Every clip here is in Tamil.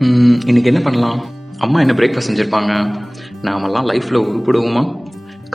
இன்னைக்கு என்ன பண்ணலாம்? அம்மா என்ன பிரேக்ஃபாஸ்ட் செஞ்சுருப்பாங்க? நாமெல்லாம் லைஃப்பில் உருப்பிடுவோமா?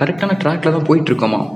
கரெக்டான ட்ராக்ல தான் போயிட்டு இருக்கோமா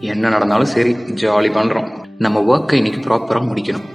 என்ன நடந்தாலும் சரி ஜாலி பண்ணுறோம் நம்ம ஒர்க்கை இன்னைக்கு ப்ராப்பராக முடிக்கணும்.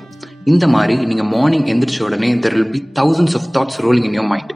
இந்த மாதிரி நீங்கள் மார்னிங் எந்திரிச்ச உடனே there will be thousands of thoughts rolling in your mind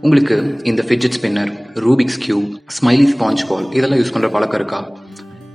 உங்களுக்கு இந்த fidget spinner Rubik's cube smiley sponge ball இதெல்லாம் யூஸ் பண்ணுற பழக்கம் இருக்கா?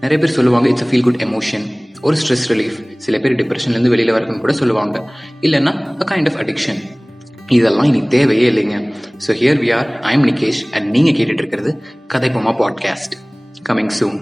நிறைய பேர் சொல்லுவாங்க it's a feel good emotion ஒரு ஸ்ட்ரெஸ் ரிலீஃப் சில பேர் டிப்ரெஷன்லேருந்து வெளியில் வரக்குன்னு கூட சொல்லுவாங்க. இல்லைன்னா அ கைண்ட் ஆஃப் அடிக்ஷன் இதெல்லாம் இனி தேவையே இல்லைங்க. So here we are I am Nikesh and நீங்கள் கேட்டுட்டு இருக்கிறது கதைப்போமா பாட்காஸ்ட் கமிங் சூன்